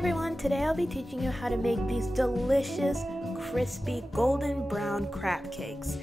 everyone, today I'll be teaching you how to make these delicious, crispy, golden brown crab cakes.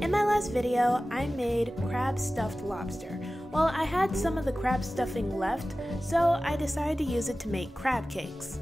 In my last video, I made crab stuffed lobster. Well, I had some of the crab stuffing left, so I decided to use it to make crab cakes.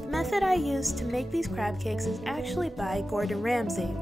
The method I used to make these crab cakes is actually by Gordon Ramsay.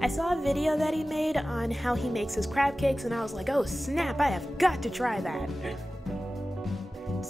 I saw a video that he made on how he makes his crab cakes and I was like, oh snap, I have got to try that.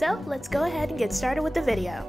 So let's go ahead and get started with the video.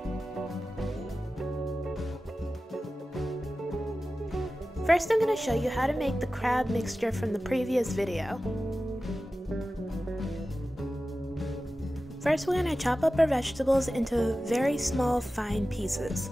First I'm going to show you how to make the crab mixture from the previous video. First we're going to chop up our vegetables into very small fine pieces.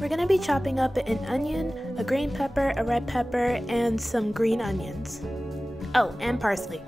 We're going to be chopping up an onion, a green pepper, a red pepper, and some green onions. Oh, and parsley.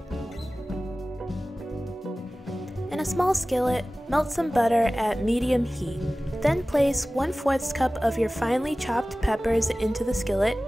In a small skillet, melt some butter at medium heat. Then place 1 4th cup of your finely chopped peppers into the skillet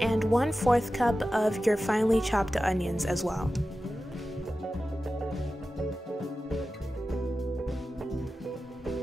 and 1 4th cup of your finely chopped onions as well.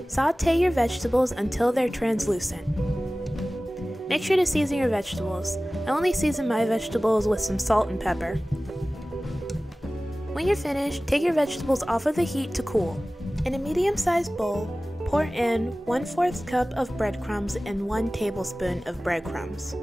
Saute your vegetables until they're translucent. Make sure to season your vegetables. I only season my vegetables with some salt and pepper. When you're finished, take your vegetables off of the heat to cool. In a medium-sized bowl, pour in 1 4th cup of breadcrumbs and 1 tablespoon of breadcrumbs.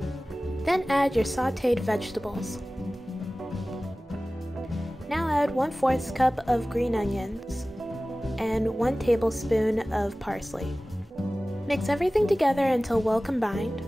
Then add your sauteed vegetables. Now add 1 4th cup of green onions and 1 tablespoon of parsley. Mix everything together until well combined.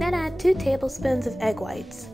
Then add 2 tablespoons of egg whites.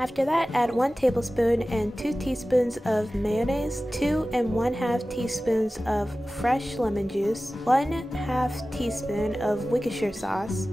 After that, add 1 tablespoon and 2 teaspoons of mayonnaise, 2 and 1 half teaspoons of fresh lemon juice, 1 half teaspoon of Worcestershire sauce,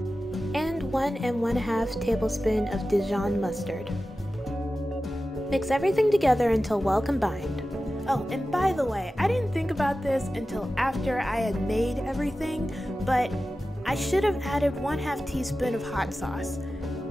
and 1 and 1 half tablespoon of Dijon mustard. Mix everything together until well combined. Oh, and by the way, I didn't think about this until after I had made everything, but I should have added 1 half teaspoon of hot sauce.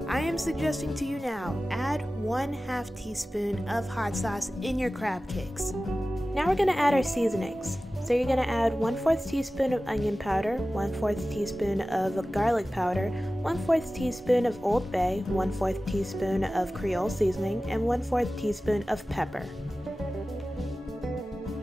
I am suggesting to you now, add 1 half teaspoon of hot sauce in your crab cakes. Now we're going to add our seasonings. So you're going to add 1 4th teaspoon of onion powder, 1 4th teaspoon of garlic powder, 1 4th teaspoon of Old Bay, 1 4th teaspoon of Creole seasoning, and 1 4th teaspoon of pepper.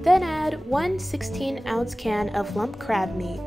Then add 1 16 ounce can of lump crab meat.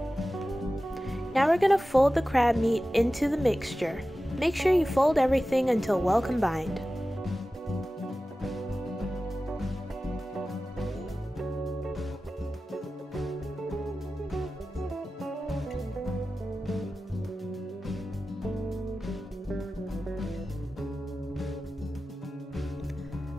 Now we're going to fold the crab meat into the mixture. Make sure you fold everything until well combined.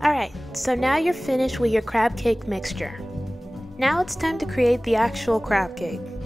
Alright, so now you're finished with your crab cake mixture. Now it's time to create the actual crab cake.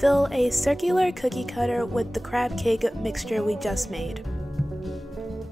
Fill a circular cookie cutter with the crab cake mixture we just made.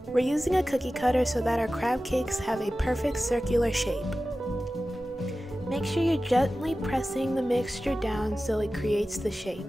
We're using a cookie cutter so that our crab cakes have a perfect circular shape. Make sure you're gently pressing the mixture down so it creates the shape.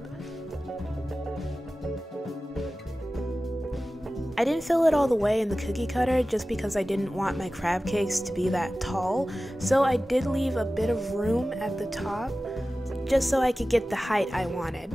I didn't fill it all the way in the cookie cutter just because I didn't want my crab cakes to be that tall, so I did leave a bit of room at the top just so I could get the height I wanted.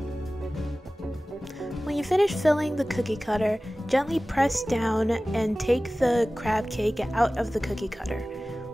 When you finish filling the cookie cutter, gently press down and take the crab cake out of the cookie cutter.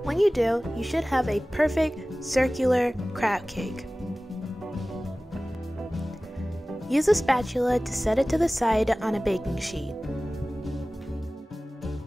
When you do, you should have a perfect circular crab cake. Use a spatula to set it to the side on a baking sheet.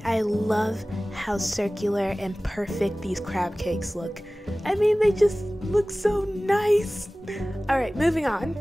I love how circular and perfect these crab cakes look. I mean, they just look so nice. Alright, moving on.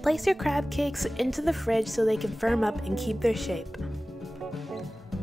Place your crab cakes into the fridge so they can firm up and keep their shape.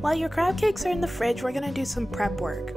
While your crab cakes are in the fridge, we're gonna do some prep work.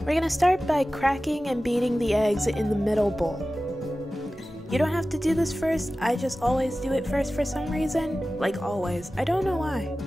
We're gonna start by cracking and beating the eggs in the middle bowl. You don't have to do this first, I just always do it first for some reason. Like always, I don't know why.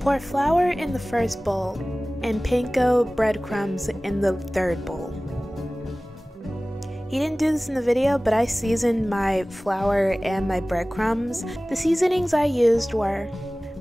Pour flour in the first bowl. and panko breadcrumbs in the third bowl. He didn't do this in the video, but I seasoned my flour and my breadcrumbs. The seasonings I used were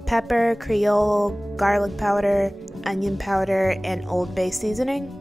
pepper, creole, garlic powder, onion powder, and Old Bay seasoning.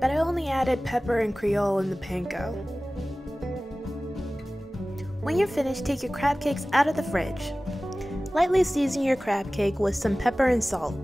But I only added pepper and creole in the panko. When you're finished, take your crab cakes out of the fridge. Lightly season your crab cake with some pepper and salt.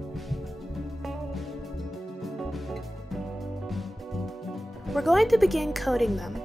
We're going to begin coating them.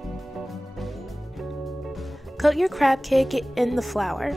Coat your crab cake in the flour.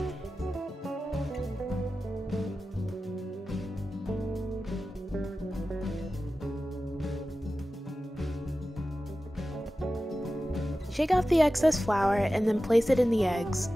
Shake off the excess flour and then place it in the eggs.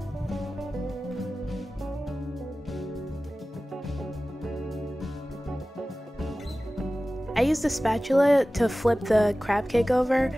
I used a spatula to flip the crab cake over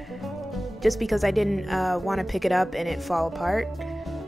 just because I didn't uh, want to pick it up and it fall apart.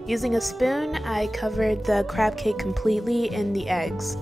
Using a spoon, I covered the crab cake completely in the eggs.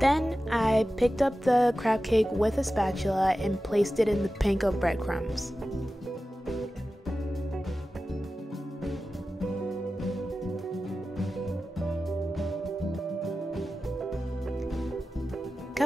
Then I picked up the crab cake with a spatula and placed it in the panko breadcrumbs.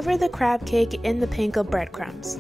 Cover the crab cake in the panko breadcrumbs.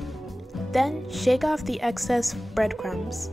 Then shake off the excess breadcrumbs.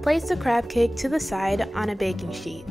Place the crab cake to the side on a baking sheet.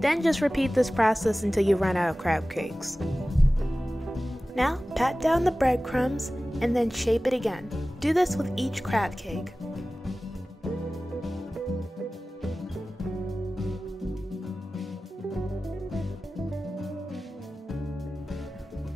Then just repeat this process until you run out of crab cakes. Now pat down the breadcrumbs and then shape it again. Do this with each crab cake.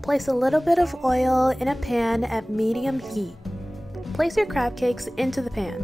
Place a little bit of oil in a pan at medium heat. Place your crab cakes into the pan.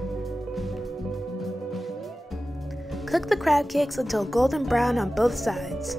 Cook the crab cakes until golden brown on both sides.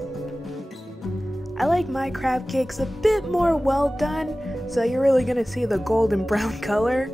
I like my crab cakes a bit more well done, so you're really gonna see the golden brown color.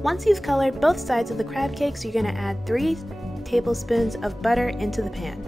Once you've colored both sides of the crab cakes, you're gonna add 3 tablespoons of butter into the pan.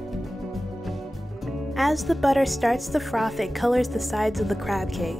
As the butter starts to froth, it colors the sides of the crab cake.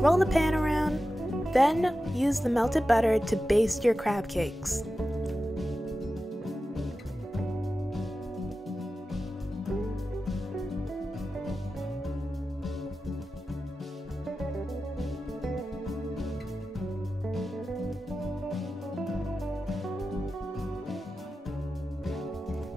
Roll the pan around, then use the melted butter to baste your crab cakes.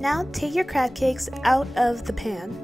Now take your crab cakes out of the pan.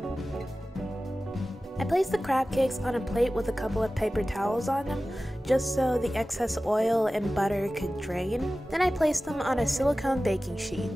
I placed the crab cakes on a plate with a couple of paper towels on them, just so the excess oil and butter could drain. Then I placed them on a silicone baking sheet.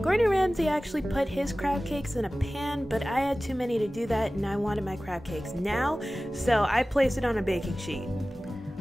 Gordon Ramsay actually put his crab cakes in a pan, but I had too many to do that and I wanted my crab cakes now, so I placed it on a baking sheet.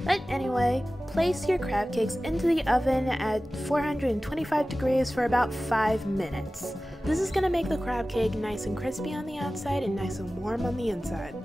But anyway, place your crab cakes into the oven at 425 degrees for about 5 minutes. This is going to make the crab cake nice and crispy on the outside and nice and warm on the inside.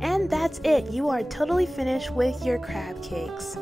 And that's it, you are totally finished with your crab cakes.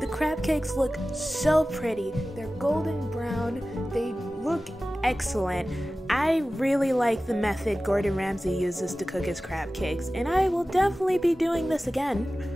The crab cakes look so pretty. They're golden brown, they look excellent. I really like the method Gordon Ramsay uses to cook his crab cakes, and I will definitely be doing this again.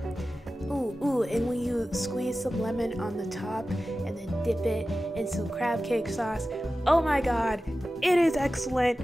And when you squeeze some lemon on the top and then dip it in some crab cake sauce, oh my god, it is excellent.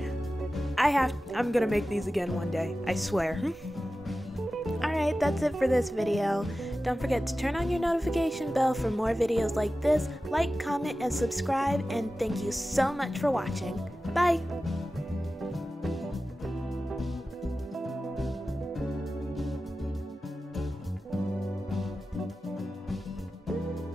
I have, I'm gonna make these again one day, I swear. Mm-hmm. Alright, that's it for this video. Don't forget to turn on your notification bell for more videos like this, like, comment, and subscribe, and thank you so much for watching. Bye!